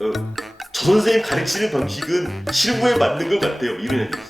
어, 저 선생님 가르치는 방식은 실무에 맞는 것 같아요. 이런 애들.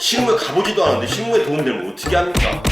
실무에 가보지도 않았는데 실무에 도움 되면 어떻게 합니까?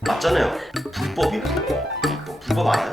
맞잖아요. 불법이 불법, 불법 알아요?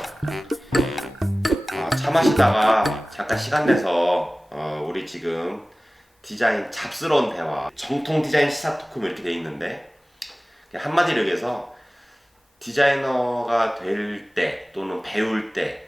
아, 차 마시다가 잠깐 시간 내서 어, 우리 지금 디자인 잡스러운 대화 정통 디자인 시사 토크 뭐 이렇게 돼 있는데 한마디로 얘기해서 디자이너가 될 때 또는 배울 때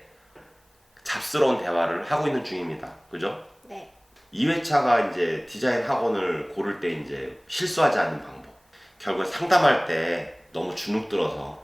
잡스러운 대화를 하고 있는 중입니다. 그죠? 네. 2회차가 이제 디자인 학원을 고를 때 이제 실수하지 않는 방법. 결국 상담할 때 너무 주눅 들어서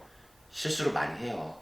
실수를 많이 해요.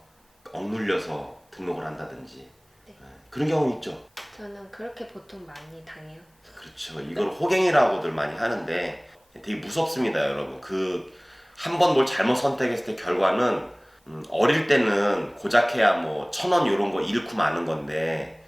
억눌려서 등록을 한다든지. 네. 네, 그런 경우 있죠. 저는 그렇게 보통 많이 당해요. 그렇죠. 이걸 호갱이라고들 많이 하는데 되게 무섭습니다, 여러분. 그 한 번 뭘 잘못 선택했을 때 결과는 음, 어릴 때는 고작 해야 뭐 천 원 이런 거 잃고 마는 건데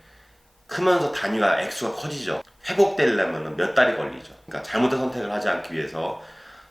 크면서 단위가 액수가 커지죠. 회복되려면 몇 달이 걸리죠. 그러니까 잘못된 선택을 하지 않기 위해서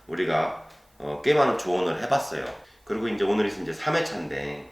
우리가 어, 꽤 많은 조언을 해봤어요. 그리고 이제 오늘이 이제 3회차인데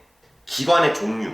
기관의 종류.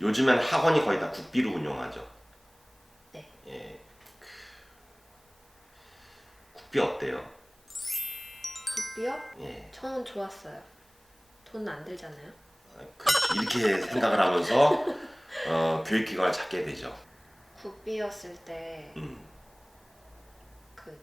요즘엔 학원이 거의 다 국비로 운영하죠. 네. 예. 국비 어때요? 국비요? 예. 저는 좋았어요. 돈안 들잖아요. 그렇죠. 이렇게 생각을 하면서 어, 교육기관을 찾게 되죠. 국비였을 때그 음.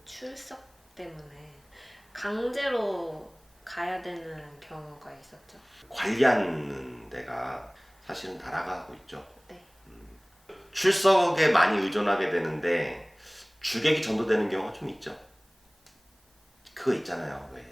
출석 때문에 강제로 가야 되는 경우가 있었죠. 관리하는 데가 사실은 다 나가고 있죠. 네. 출석에 많이 의존하게 되는데 주객이 전도되는 경우가 좀 있죠. 그거 있잖아요. 왜?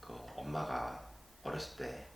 그 엄마가 어렸을 때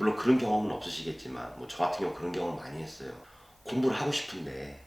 물론 그런 경험은 없으시겠지만 뭐 저 같은 경우 그런 경험 많이 했어요. 공부를 하고 싶은데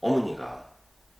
어머니가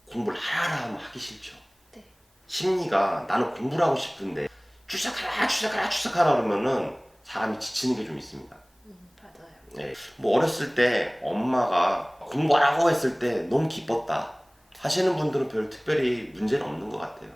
공부를 하라 하면 하기 싫죠. 네. 심리가 나는 공부를 하고 싶은데 추적하라 추적하라 추적하라 그러면은 사람이 지치는 게 좀 있습니다. 음, 맞아요. 네. 뭐 어렸을 때 엄마가 공부하라고 했을 때 너무 기뻤다 하시는 분들은 별 특별히 문제는 없는 것 같아요.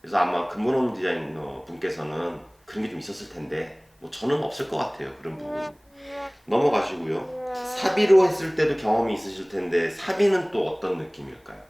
그래서 아마 근본없는 디자이너 분께서는 그런 게 좀 있었을 텐데 뭐 저는 없을 것 같아요 그런 부분. 넘어가시고요. 사비로 했을 때도 경험이 있으실 텐데 사비는 또 어떤 느낌일까요?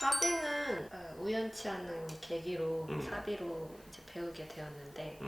사비는 어, 우연치 않은 계기로 음. 사비로 이제 배우게 되었는데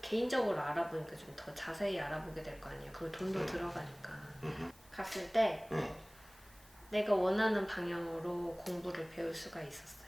개인적으로 알아보니까 좀 더 자세히 알아보게 될 거 아니에요. 그걸 돈도 음. 들어가니까 음. 갔을 때 네. 내가 원하는 방향으로 공부를 배울 수가 있었어요.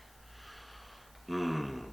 음,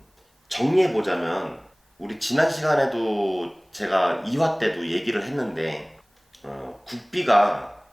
정리해 보자면 우리 지난 시간에도 제가 2화 때도 얘기를 했는데 어, 국비가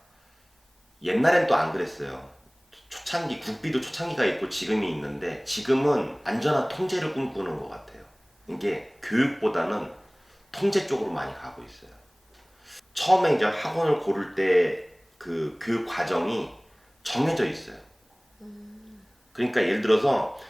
옛날엔 또 안 그랬어요. 초창기 국비도 초창기가 있고 지금이 있는데 지금은 안전한 통제를 꿈꾸는 것 같아요. 이게 교육보다는 통제 쪽으로 많이 가고 있어요. 처음에 이제 학원을 고를 때 그 교육 과정이 정해져 있어요. 그러니까 예를 들어서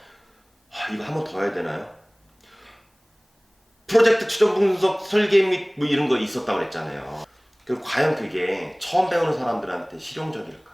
아, 이거 한 번 더 해야 되나요? 프로젝트 추정 분석 설계 및 뭐 이런 거 있었다고 그랬잖아요. 그럼 과연 그게 처음 배우는 사람들한테 실용적일까?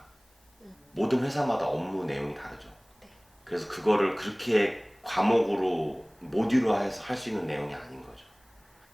모든 회사마다 업무 내용이 다르죠. 네. 그래서 그거를 그렇게 과목으로 모듈화해서 할 수 있는 내용이 아닌 거죠.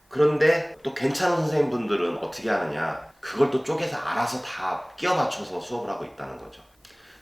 그런데 또 괜찮은 선생님분들은 어떻게 하느냐? 그걸 또 쪼개서 알아서 다 끼워 맞춰서 수업을 하고 있다는 거죠.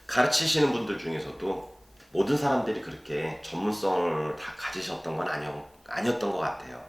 가르치시는 분들 중에서도 모든 사람들이 그렇게 전문성을 다 가지셨던 건 아니었, 아니었던 것 같아요.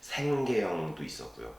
생계형도 있었고요.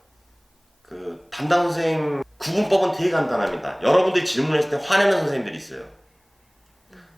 그 담당 선생님 구분법은 되게 간단합니다. 여러분들이 질문했을 때 화내는 선생님들이 있어요.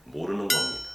모르는 겁니다.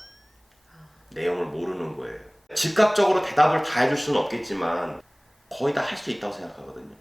내용을 모르는 거예요. 즉각적으로 대답을 다 해줄 수는 없겠지만 거의 다 할 수 있다고 생각하거든요.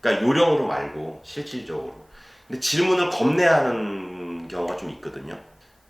그러니까 요령으로 말고 실질적으로. 근데 질문을 겁내하는 경우가 좀 있거든요.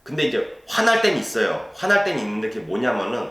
근데 이제 화날 땐 있어요. 화날 땐 있는데 그게 뭐냐면은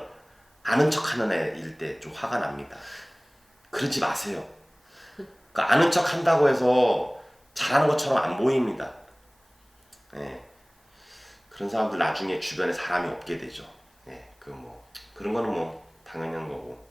아는 척하는 애일 때 좀 화가 납니다. 그러지 마세요. 그러니까 아는 척 한다고 해서 잘하는 것처럼 안 보입니다. 예. 그런 사람들 나중에 주변에 사람이 없게 되죠. 예. 그 뭐 그런 거는 뭐 당연한 거고.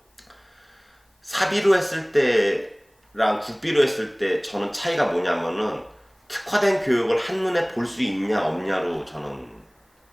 사비로 했을 때랑 국비로 했을 때 저는 차이가 뭐냐면은 특화된 교육을 한눈에 볼 수 있냐 없냐로 저는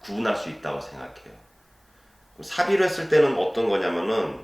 구분할 수 있다고 생각해요. 사비로 했을 때는 어떤 거냐면은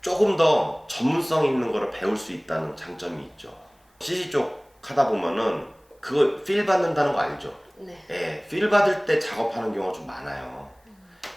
조금 더 전문성 있는 거를 배울 수 있다는 장점이 있죠. CC 쪽 하다 보면은 그거 필 받는다는 거 알죠? 네. 예, 필 받을 때 작업하는 경우가 좀 많아요.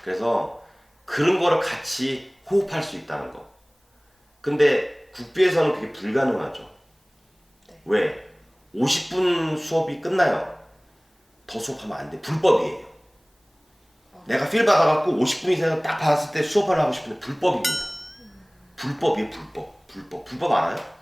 그래서 그런 거를 같이 호흡할 수 있다는 거. 근데 국비에서는 그게 불가능하죠. 네. 왜? 50분 수업이 끝나요. 더 수업하면 안 돼. 불법이에요. 내가 필 받아갖고 50분 이상 딱 받았을 때 수업을 하고 싶은데 불법입니다. 불법이에요, 불법. 불법. 불법 알아요?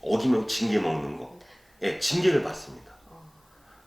어기면 징계 먹는 거. 예, 징계를 받습니다.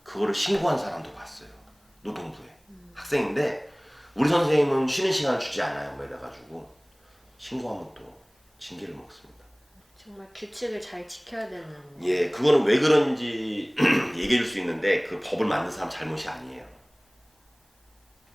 그거를 신고한 사람도 봤어요. 노동부에. 학생인데 우리 선생님은 쉬는 시간 주지 않아요. 뭐 이래가지고 신고하면 또 징계를 먹습니다. 정말 규칙을 잘 지켜야 되는. 예, 그거는 왜 그런지 얘기해 줄 수 있는데 그 법을 만든 사람 잘못이 아니에요.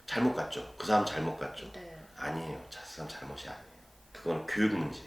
잘못 갔죠. 그 사람 잘못 갔죠. 네. 아니에요. 자, 그 사람 잘못이 아니에요. 그건 교육 문제예요.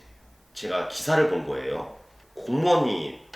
제가 기사를 본 거예요. 공무원이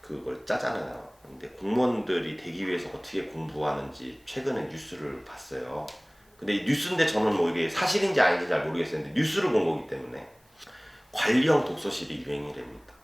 그걸 짜잖아요. 근데 공무원들이 되기 위해서 어떻게 공부하는지 최근에 뉴스를 봤어요. 근데 이 뉴스인데 저는 뭐 이게 사실인지 아닌지 잘 모르겠어요. 근데 뉴스를 본 거기 때문에 관리형 독서실이 유행이랍니다.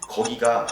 거기가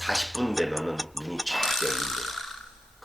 40분 되면은 문이 쫙 열린대요.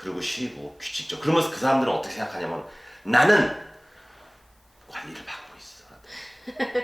그리고 쉬고 규칙적. 그러면서 그 사람들은 어떻게 생각하냐면 나는 관리를 받고 있어.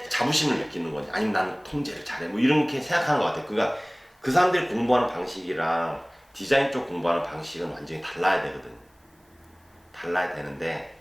자부심을 느끼는 거지. 아니면 나는 통제를 잘해. 뭐 이렇게 생각하는 것 같아요. 그러니까 그 사람들이 공부하는 방식이랑 디자인 쪽 공부하는 방식은 완전히 달라야 되거든요. 달라야 되는데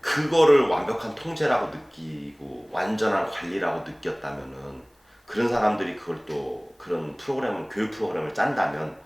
그거를 완벽한 통제라고 느끼고 완전한 관리라고 느꼈다면은 그런 사람들이 그걸 또 그런 프로그램을 교육 프로그램을 짠다면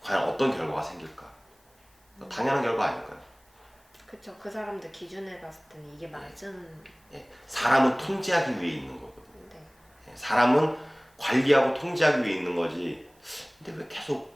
과연 어떤 결과가 생길까? 당연한 결과 아닐까요? 그쵸. 그 사람들 기준에 봤을 때는 이게 맞은. 예, 사람은 통제하기 위해 있는 거거든요. 네. 예, 사람은 관리하고 통제하기 위해 있는 거지. 근데 왜 계속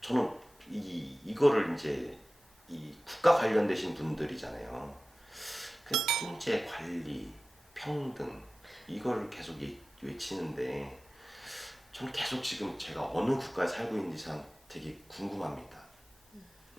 저는 이 이거를 이제 이 국가 관련되신 분들이잖아요. 그 통제, 관리, 평등 이거를 계속 예- 외치는데 저는 계속 지금 제가 어느 국가에 살고 있는지 참 되게 궁금합니다.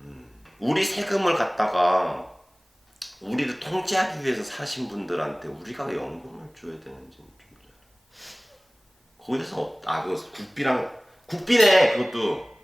음, 우리 세금을 갖다가 우리를 통제하기 위해서 사신 분들한테 우리가 왜 연금을 줘야 되는지 어- 아 그거 국비랑 국비네 그것도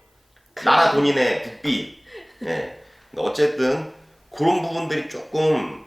나라 돈이네 국비. 예. 근데 어쨌든 그런 부분들이 조금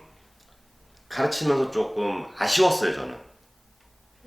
가르치면서 조금 아쉬웠어요 저는.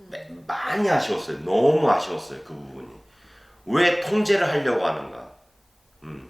매- 많이 아쉬웠어요. 너무 아쉬웠어요 그 부분이. 왜 통제를 하려고 하는가? 음.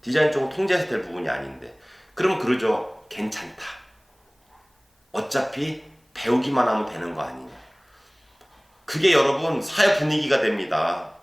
디자인 쪽은 통제해서 될 부분이 아닌데. 그럼 그러죠. 괜찮다. 어차피 배우기만 하면 되는 거 아니냐. 그게 여러분 사회 분위기가 됩니다.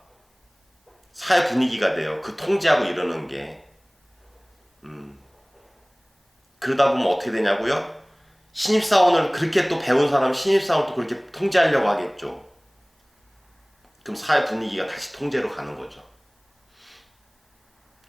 사회 분위기가 돼요. 그 통제하고 이러는 게. 음. 그러다 보면 어떻게 되냐고요? 신입사원을 그렇게 또 배운 사람 신입사원을 또 그렇게 통제하려고 하겠죠. 그럼 사회 분위기가 다시 통제로 가는 거죠.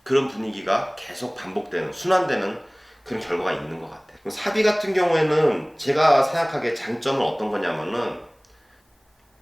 그런 분위기가 계속 반복되는 순환되는 그런 결과가 있는 것 같아요. 사비 같은 경우에는 제가 생각하기에 장점은 어떤 거냐면은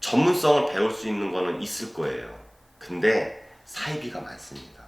전문성을 배울 수 있는 거는 있을 거예요. 근데 사이비가 많습니다.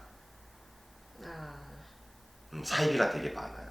아. 음, 사이비가 되게 많아요.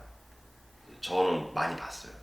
저는 많이 봤어요.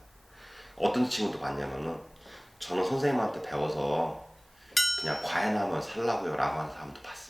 어떤 친구도 봤냐면은 저는 선생님한테 배워서 그냥 과외나면 살라고요 라고 하는 사람도 봤습니다.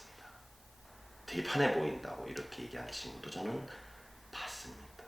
되게 편해 보인다고 이렇게 얘기하는 친구도 저는 봤습니다.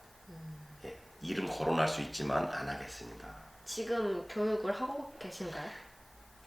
예, 이름 거론할 수 있지만 안 하겠습니다. 지금 교육을 하고 계신가요?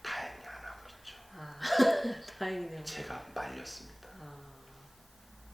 다행히 안 하고 있죠. 아. 다행이네요. 제가 말렸습니다. 아.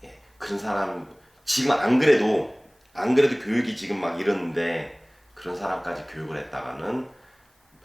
예, 그런 사람 지금 안 그래도 안 그래도 교육이 지금 막 이러는데 그런 사람까지 교육을 했다가는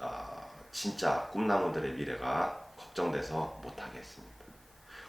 아, 진짜 꿈나무들의 미래가 걱정돼서 못 하겠습니다.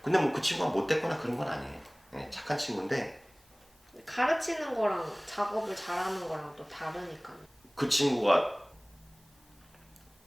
근데 뭐 그 친구가 못됐거나 그런 건 아니에요. 예, 착한 친구인데 가르치는 거랑 작업을 잘하는 거랑 또 다르니까. 그 친구가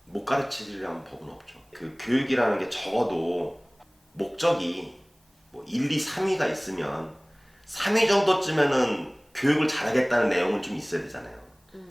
못 가르치려는 법은 없죠. 그 교육이라는 게 적어도 목적이 뭐 1, 2, 3위가 있으면 3위 정도쯤에는 교육을 잘하겠다는 내용은 좀 있어야 되잖아요.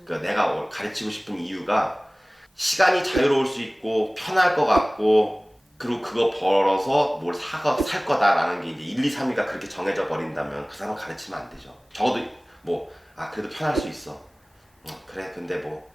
그러니까 내가 가르치고 싶은 이유가 시간이 자유로울 수 있고 편할 것 같고 그리고 그거 벌어서 뭘 사가, 살 거다라는 게 이제 1, 2, 3위가 그렇게 정해져 버린다면 그 사람 가르치면 안 되죠. 적어도 뭐 아 그래도 편할 수 있어. 어, 그래 근데 뭐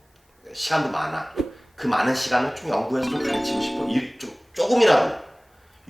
시간도 많아 그 많은 시간을 좀 연구해서 좀 가르치고 싶어 이, 좀 조금이라도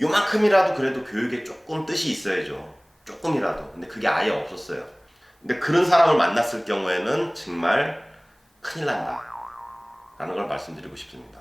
요만큼이라도 그래도 교육에 조금 뜻이 있어야죠. 조금이라도. 근데 그게 아예 없었어요. 근데 그런 사람을 만났을 경우에는 정말 큰일 난다. 라는 걸 말씀드리고 싶습니다.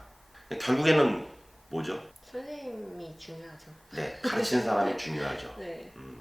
결국에는 뭐죠? 선생님이 중요하죠. 네, 가르치는 사람이 중요하죠. 네. 음,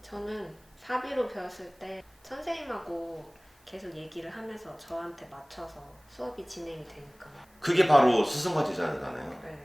저는 사비로 배웠을 때 선생님하고 계속 얘기를 하면서 저한테 맞춰서 수업이 진행이 되니까. 그게 바로 스승과 제자잖아요. 네.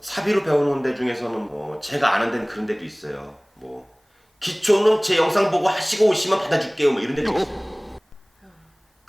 사비로 배우는 데 중에서는 뭐 제가 아는 데는 그런 데도 있어요. 뭐 기초는 제 영상 보고 하시고 오시면 받아줄게요. 뭐 이런 데도 있어요.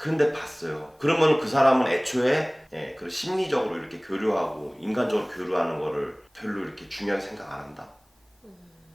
그런데 봤어요. 그러면 그 사람은 애초에 예, 그 심리적으로 이렇게 교류하고 인간적으로 교류하는 거를 별로 이렇게 중요하게 생각 안 한다.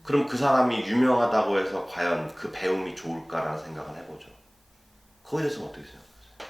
그럼 그 사람이 유명하다고 해서 과연 그 배움이 좋을까라는 생각을 해보죠. 거기에 대해서 어떻게 생각하세요?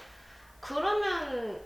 그러면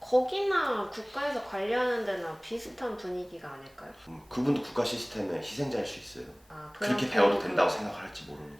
거기나 국가에서 관리하는 데나 비슷한 분위기가 아닐까요? 음, 그분도 국가 시스템의 희생자일 수 있어요. 아, 그렇게 배워도. 된다고 생각할지. 음,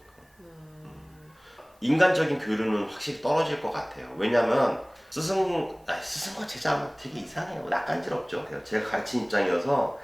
인간적인 교류는 확실히 떨어질 것 같아요. 왜냐면 스승, 아니, 스승과 제자 되게 이상해요. 낯간지럽죠. 제가 가르친 입장이어서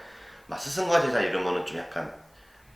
막 스승과 제자 이러면은 좀 약간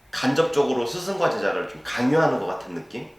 간접적으로 스승과 제자를 좀 강요하는 것 같은 느낌?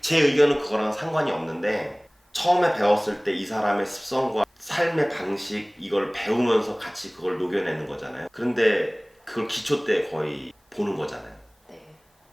제 의견은 그거랑 상관이 없는데 처음에 배웠을 때 이 사람의 습성과 삶의 방식 이걸 배우면서 같이 그걸 녹여내는 거잖아요. 그런데 그걸 기초 때 거의 보는 거잖아요. 네,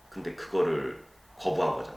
근데 그거를 거부한 거잖아요.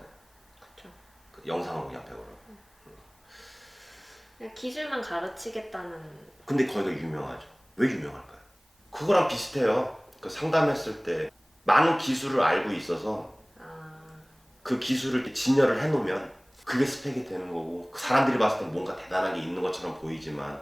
영상을 그냥 배우라고. 그냥 기술만 가르치겠다는 근데 거기가 유명하죠. 왜 유명할까요? 그거랑 비슷해요. 그 상담했을 때 많은 기술을 알고 있어서 아, 그 기술을 이렇게 진열을 해놓으면 그게 스펙이 되는 거고 그 사람들이 봤을 때 뭔가 대단한 게 있는 것처럼 보이지만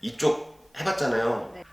이쪽 해봤잖아요. 네.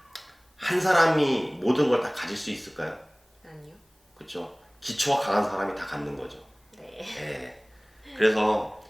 한 사람이 모든 걸 다 가질 수 있을까요? 아니요. 그렇죠. 기초가 강한 사람이 다 갖는 거죠. 네. 예. 그래서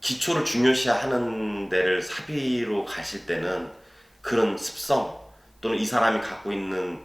기초를 중요시하는 데를 사비로 가실 때는 그런 습성 또는 이 사람이 갖고 있는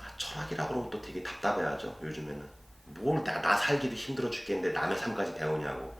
아, 철학이라고 그러면 또 되게 답답해하죠 요즘에는. 뭘 나 나 살기도 힘들어 죽겠는데 남의 삶까지 배우냐고.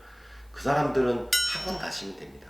그 사람들은 학원 가시면 됩니다.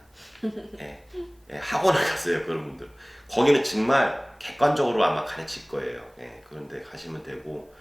예. 예, 학원을 갔어요 그런 분들. 거기는 정말 객관적으로 아마 가르칠 거예요. 예, 그런데 가시면 되고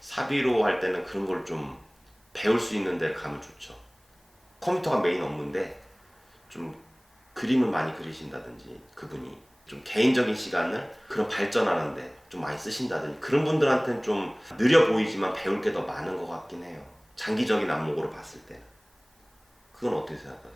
사비로 할 때는 그런 걸좀 배울 수 있는 데 가면 좋죠. 컴퓨터가 메인 업무인데 좀 그림을 많이 그리신다든지 그분이 좀 개인적인 시간을 그런 발전하는데 좀 많이 쓰신다든지 그런 분들한테는 좀 느려 보이지만 배울 게 더 많은 것 같긴 해요. 장기적인 안목으로 봤을 때는. 그건 어떻게 생각하세요?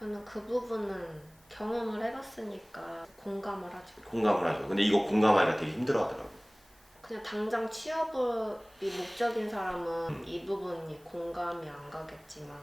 저는 그 부분은 경험을 해봤으니까 공감을 하죠. 공감을 하죠. 근데 이거 공감하기가 되게 힘들어 하더라고요. 그냥 당장 취업이 목적인 사람은 음. 이 부분이 공감이 안 가겠지만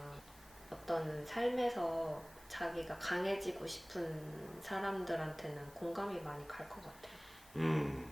어떤 삶에서 자기가 강해지고 싶은 사람들한테는 공감이 많이 갈 것 같아요. 음.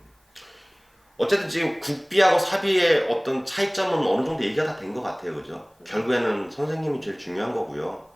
어쨌든 지금 국비하고 사비의 어떤 차이점은 어느 정도 얘기가 다 된 것 같아요, 그죠? 결국에는 선생님이 제일 중요한 거고요.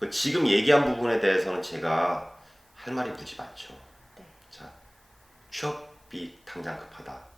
그 지금 얘기한 부분에 대해서는 제가 할 말이 무지 많죠. 네. 자, 취업이 당장 급하다.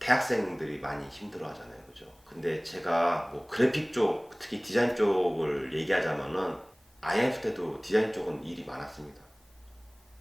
대학생들이 많이 힘들어 하잖아요, 그죠? 근데 제가 뭐 그래픽 쪽, 특히 디자인 쪽을 얘기하자면은 IMF 때도 디자인 쪽은 일이 많았습니다.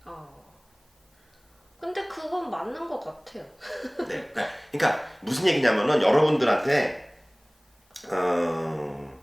어. 근데 그건 맞는 것 같아요. 네. 그러니까, 그러니까 무슨 얘기냐면은 여러분들한테 어,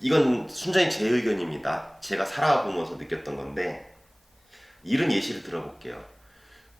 이건 순전히 제 의견입니다. 제가 살아보면서 느꼈던 건데 이런 예시를 들어볼게요.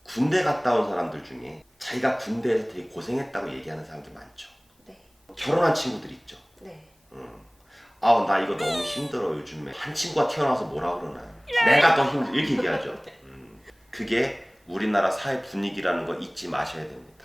군대 갔다 온 사람들 중에 자기가 군대에서 되게 고생했다고 얘기하는 사람들 많죠. 네. 결혼한 친구들 있죠. 네. 아, 나 이거 너무 힘들어 요즘에 한 친구가 태어나서 뭐라 그러나 내가 더 힘들어 이렇게 얘기하죠. 음, 그게 우리나라 사회 분위기라는 거 잊지 마셔야 됩니다.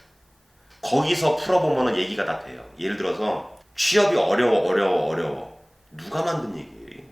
거기서 풀어보면 얘기가 다 돼요. 예를 들어서 취업이 어려워 어려워 어려워 누가 만든 얘기예요?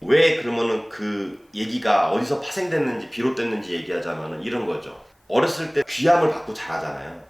왜 그러면은 그 얘기가 어디서 파생됐는지 비롯됐는지 얘기하자면은 이런 거죠. 어렸을 때 귀함을 받고 자라잖아요.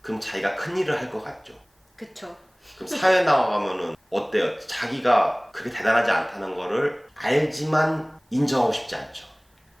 그럼 자기가 큰 일을 할 것 같죠. 그쵸. 그럼 사회 나가면은 어때요? 자기가 그게 대단하지 않다는 거를 알지만 인정하고 싶지 않죠.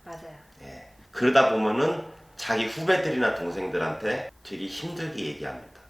맞아요. 예. 그러다 보면은 자기 후배들이나 동생들한테 되게 힘들게 얘기합니다.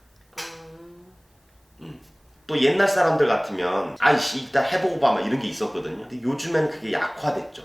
음, 또 옛날 사람들 같으면 아이씨 이따 해보고 봐 막 이런 게 있었거든요. 근데 요즘엔 그게 약화됐죠.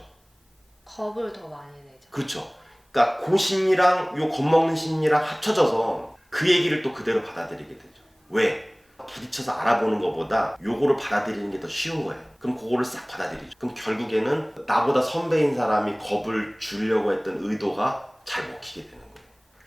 겁을 더 많이 내죠. 그렇죠. 그러니까 그 심리랑 요 겁먹는 심리랑 합쳐져서 그 얘기를 또 그대로 받아들이게 되죠. 왜? 부딪혀서 알아보는 것보다 요거를 받아들이는 게 더 쉬운 거예요. 그럼 그거를 싹 받아들이죠. 그럼 결국에는 나보다 선배인 사람이 겁을 주려고 했던 의도가 잘 먹히게 되는 거예요.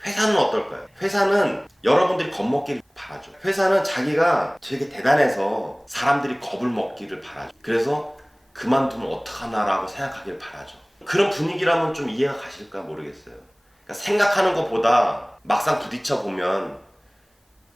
회사는 어떨까요? 회사는 여러분들이 겁먹기를 바라죠. 회사는 자기가 되게 대단해서 사람들이 겁을 먹기를 바라죠. 그래서 그만두면 어떡하나라고 생각하길 바라죠. 그런 분위기라면 좀 이해가 가실까 모르겠어요. 그러니까 생각하는 것보다 막상 부딪혀 보면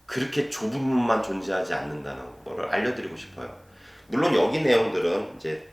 그렇게 좁은 문만 존재하지 않는다는 거를 알려드리고 싶어요. 물론 여기 내용들은 이제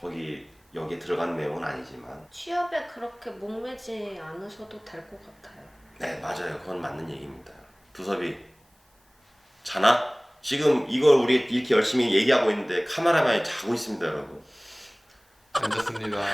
거기 여기에 들어간 내용은 아니지만 취업에 그렇게 목매지 않으셔도 될 것 같아요. 네 맞아요 그건 맞는 얘기입니다 두섭이 자나? 지금 이걸 우리 이렇게 열심히 얘기하고 있는데 카메라만이 자고 있습니다 여러분 앉았습니다.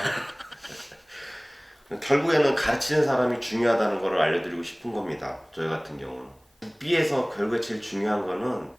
결국에는 가르치는 사람이 중요하다는 걸 알려드리고 싶은 겁니다 저희 같은 경우는 B에서 결국에 제일 중요한 거는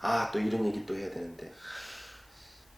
아 또 이런 얘기 또 해야 되는데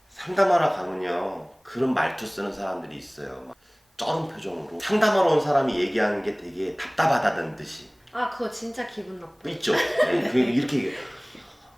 상담하러 가면요 그런 말투 쓰는 사람들이 있어요 막 쩌른 표정으로 상담하러 온 사람이 얘기하는 게 되게 답답하다는 듯이 아 그거 진짜 기분 나빠. 있죠. 네, 그 이렇게 얘기해요.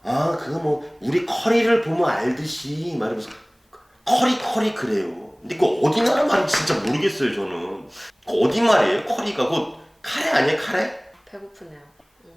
아 그거 뭐 우리 커리를 보면 알듯이 말하면서 커리 커리 그래요. 근데 그 어디 나라 말인지 진짜 모르겠어요 저는. 그 어디 말이에요 커리가? 그 카레 아니에요 카레? 배고프네요.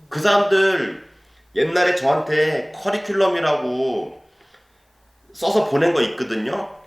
그 사람들 옛날에 저한테 커리큘럼이라고 써서 보낸 거 있거든요.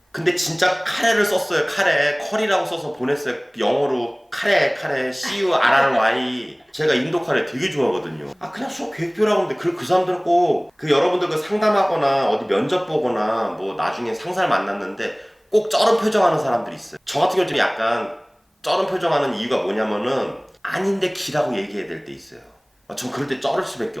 근데 진짜 카레를 썼어요. 카레 커리라고 써서 보냈어요. 영어로 카레 카레 C U R R Y. 제가 인도 카레 되게 좋아하거든요. 아 그냥 수업 계획표라고 하는데 그, 그 사람들 꼭그 여러분들 그 상담하거나 어디 면접 보거나 뭐 나중에 상사를 만났는데 꼭 쩔은 표정하는 사람들이 있어요. 저 같은 경우 좀 약간 쩔은 표정하는 이유가 뭐냐면은 아닌데 기라고 얘기해야 될 때 있어요. 아, 전 그럴 때 쩔을 수밖에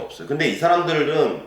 없어요. 근데 이 사람들은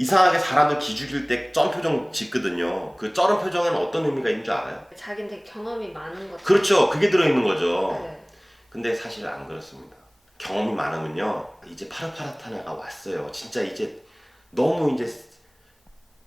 이상하게 사람들 기죽일 때쩔 표정 짓거든요. 그 쩔은 표정에는 어떤 의미가 있는 줄 알아요? 자기는 되게 경험이 많은 것. 그렇죠. 그게 들어있는 거죠. 네. 근데 사실 안 그렇습니다. 경험이 많으면요. 이제 파릇파릇한 애가 왔어요. 진짜 이제 너무 이제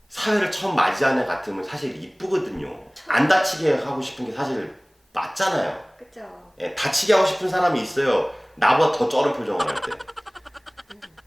사회를 처음 맞이한 애 같으면 사실 이쁘거든요. 안 다치게 하고 싶은 게 사실 맞잖아요. 그죠. 예, 다치게 하고 싶은 사람이 있어요. 나보다 더 쩔은 표정을 할 때.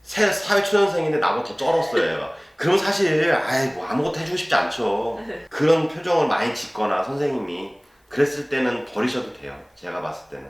새 사회 초년생인데 나보다 더 쩔었어요. 얘가. 그럼 사실 아이 뭐 아무것도 해주고 싶지 않죠. 그런 표정을 많이 짓거나 선생님이 그랬을 때는 버리셔도 돼요. 제가 봤을 때는.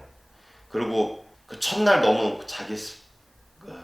그리고 그 첫날 너무 자기 스, 그,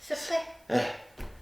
스펙? 에,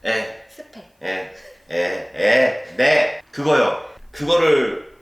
에, 스펙. 에, 에, 에, 네 그거요. 그거를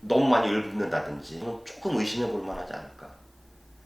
너무 많이 읊는다든지 그건 조금 의심해 볼 만하지 않을까.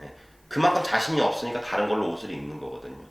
예. 그만큼 자신이 없으니까 다른 걸로 옷을 입는 거거든요.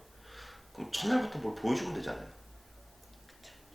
그럼 첫날부터 뭘 보여주면 되잖아요.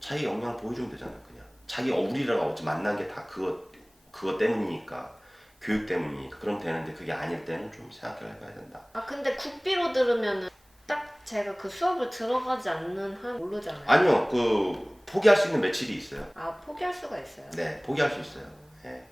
자기 역량을 보여주면 되잖아요. 그냥 자기 어울리라가 어찌 만난 게 다 그거 그거 때문이니까 교육 때문이니까 그럼 되는데 그게 아닐 때는 좀 생각을 해봐야 된다. 아 근데 국비로 들으면은 딱 제가 그 수업을 들어가지 않는 한 모르잖아요. 아니요, 그 포기할 수 있는 며칠이 있어요. 아 포기할 수가 있어요. 네, 포기할 수 있어요. 예.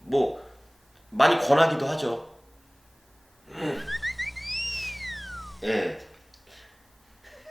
뭐 많이 권하기도 하죠. 예.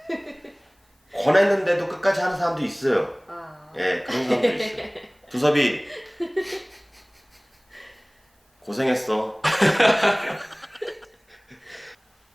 권했는데도 끝까지 하는 사람도 있어요. 아 예, 그런 사람도 있어요. 두섭이 고생했어.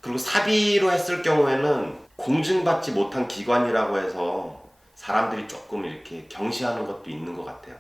그리고 사비로 했을 경우에는 공증받지 못한 기관이라고 해서 사람들이 조금 이렇게 경시하는 것도 있는 것 같아요.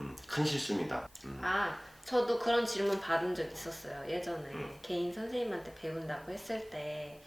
음, 큰 실수입니다. 음. 아, 저도 그런 질문 받은 적 있었어요. 예전에 음. 개인 선생님한테 배운다고 했을 때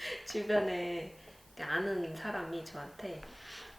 주변에 아는 사람이 저한테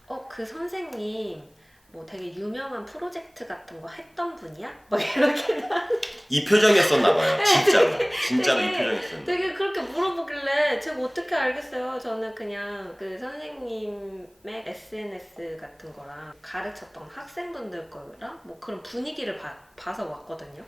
어, 그 선생님 뭐 되게 유명한 프로젝트 같은 거 했던 분이야? 막 이렇게 이 표정이었었나 봐요. 진짜로. 진짜로 이 되게- 표정이었었나 되게 그렇게 물어보길래 제가 어떻게 알겠어요. 저는 그냥 그 선생님의 SNS 같은 거랑 가르쳤던 학생분들 거랑 뭐 그런 분위기를 봐, 봐서 왔거든요.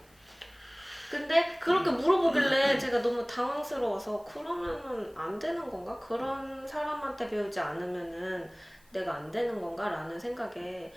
근데 그렇게 물어보길래 제가 너무 당황스러워서 그러면은 안 되는 건가? 그런 사람한테 배우지 않으면은 내가 안 되는 건가? 라는 생각에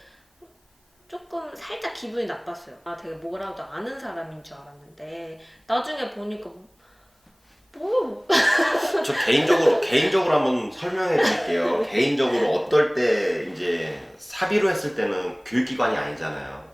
조금 살짝 기분이 나빴어요. 아, 되게 뭐라도 아는 사람인 줄 알았는데 나중에 보니까 뭐 저 개인적으로 개인적으로 한번 설명해 드릴게요. 개인적으로 어떨 때 이제 사비로 했을 때는 교육기관이 아니잖아요.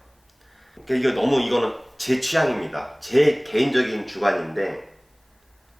그러니까 이거 너무 이거는 제 취향입니다. 제 개인적인 주관인데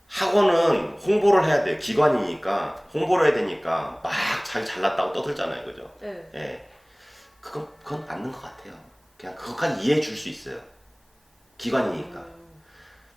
학원은 홍보를 해야 돼요. 기관이니까 홍보를 해야 되니까 막 자기 잘났다고 떠들잖아요, 그죠? 네. 예, 그건 그건 맞는 것 같아요. 그냥 그것까지 이해해 줄 수 있어요. 기관이니까. 음,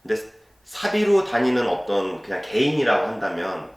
근데 사비로 다니는 어떤 그냥 개인이라고 한다면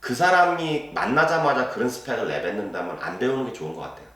그 사람이 만나자마자 그런 스펙을 내뱉는다면 안 배우는 게 좋은 것 같아요.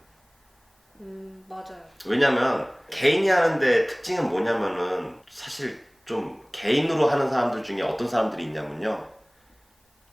음, 맞아요. 왜냐면 개인이 하는데 특징은 뭐냐면은 사실 좀 개인으로 하는 사람들 중에 어떤 사람들이 있냐면요.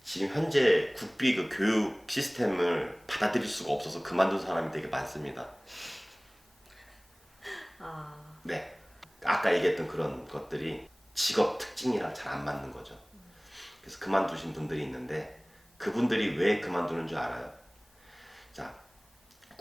지금 현재 국비 그 교육 시스템을 받아들일 수가 없어서 그만둔 사람이 되게 많습니다. 아, 네. 아까 얘기했던 그런 것들이 직업 특징이랑 잘 안 맞는 거죠. 그래서 그만두신 분들이 있는데 그분들이 왜 그만두는 줄 알아요?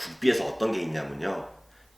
자, 국비에서 어떤 게 있냐면요.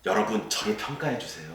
여러분 저를 평가해 주세요.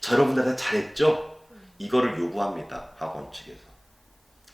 저 여러분들한테 잘했죠? 이거를 요구합니다. 학원 측에서.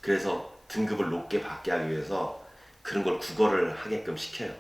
그래서 등급을 높게 받게 하기 위해서 그런 걸 국어를 하게끔 시켜요.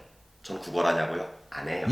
저는 국어를 하냐고요? 안 해요.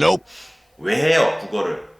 왜 해요? 국어를.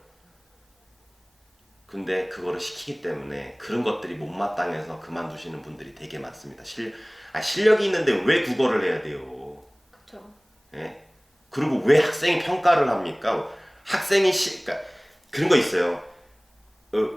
근데 그거를 시키기 때문에 그런 것들이 못마땅해서 그만두시는 분들이 되게 많습니다. 실, 아, 실력이 있는데 왜 국어를 해야 돼요? 그쵸. 예? 그리고 왜 학생이 평가를 합니까? 학생이 시, 그러니까 그런 거 있어요. 어,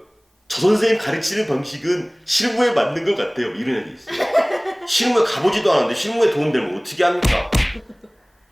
저 선생님 가르치는 방식은 실무에 맞는 것 같아요. 이런 애도 있어요. 실무에 가보지도 않았는데 실무에 도움되면 어떻게 합니까?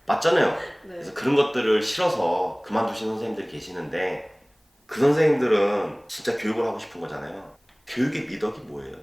맞잖아요. 네. 그래서 그런 것들을 싫어서 그만두신 선생님들이 계시는데 그 선생님들은 진짜 교육을 하고 싶은 거잖아요. 교육의 미덕이 뭐예요?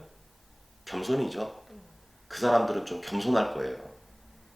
겸손이죠. 그 사람들은 좀 겸손할 거예요.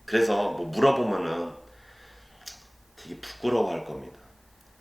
그래서 뭐 물어보면은 되게 부끄러워할 겁니다.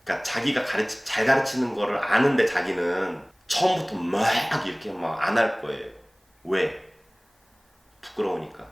그러니까 자기가 가르치 잘 가르치는 거를 아는데 자기는 처음부터 막 이렇게 막 안 할 거예요. 왜? 부끄러우니까.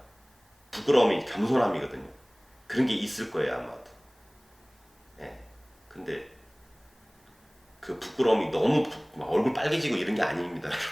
부끄러움이 겸손함이거든요. 그런 게 있을 거예요 아마도. 예. 근데 그 부끄러움이 너무 부- 막 얼굴 빨개지고 이런 게 아닙니다, 여러분.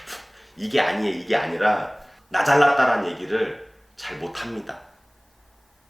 이게 아니에요. 이게 아니라 나 잘났다라는 얘기를 잘 못합니다.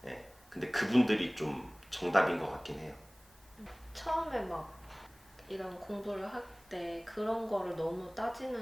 예. 근데 그분들이 좀 정답인 것 같긴 해요. 처음에 막 이런 공부를 할 때 그런 거를 너무 따지는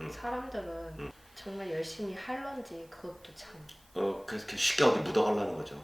음. 사람들은 음. 정말 열심히 할런지 그것도 참. 어, 그래서 이렇게 쉽게 어디 묻어가려는 거죠.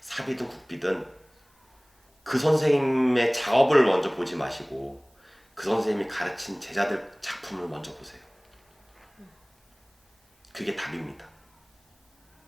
사비든 국비든 그 선생님의 작업을 먼저 보지 마시고 그 선생님이 가르친 제자들 작품을 먼저 보세요. 그게 답입니다.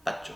맞죠?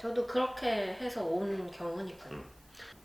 네. 음. 저도 그렇게 해서 온 경우니까요.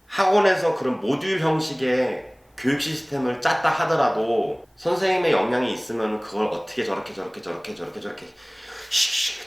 학원에서 그런 모듈 형식의 교육 시스템을 짰다 하더라도 선생님의 역량이 있으면 그걸 어떻게 저렇게 저렇게 저렇게 저렇게 저렇게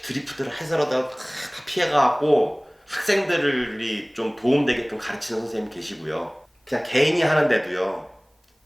드리프트를 해서라도 다 피해가고 학생들이 좀 도움되게끔 가르치는 선생님이 계시고요. 그냥 개인이 하는데도요.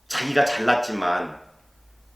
자기가 잘났지만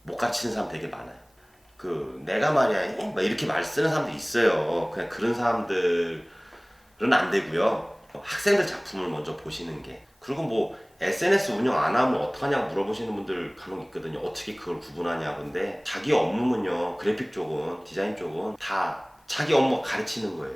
못 가르치는 사람 되게 많아요. 그 내가 말이야 막 이렇게 말 쓰는 사람들 있어요. 그냥 그런 사람들은 안 되고요. 학생들 작품을 먼저 보시는 게 그리고 뭐 SNS 운영 안 하면 어떡하냐고 물어보시는 분들 간혹 있거든요. 어떻게 그걸 구분하냐. 근데 자기 업무는요. 그래픽 쪽은 디자인 쪽은 다 자기 업무 가르치는 거예요.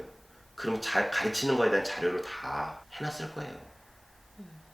그럼 잘 가르치는 거에 대한 자료를 다 해놨을 거예요.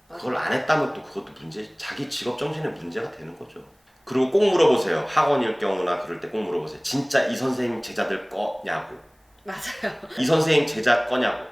그걸 안 했다면 또 그것도 문제, 자기 직업 정신에 문제가 되는 거죠. 그리고 꼭 물어보세요. 학원일 경우나 그럴 때 꼭 물어보세요. 진짜 이 선생님 제자들 거냐고. 맞아요. 이 선생님 제자 음. 음,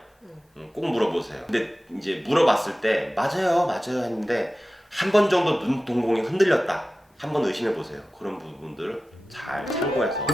꼭 물어보세요. 근데 이제 물어봤을 때 맞아요, 맞아요 했는데 한 번 정도 눈 동공이 흔들렸다. 한 번 의심해 보세요. 그런 부분들 잘 참고해서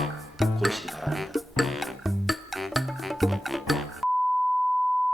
고르시기 바랍니다.